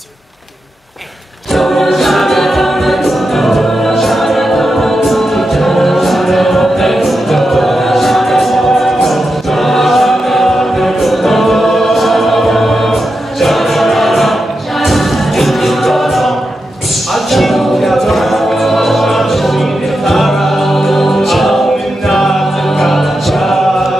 answer.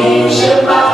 Asia.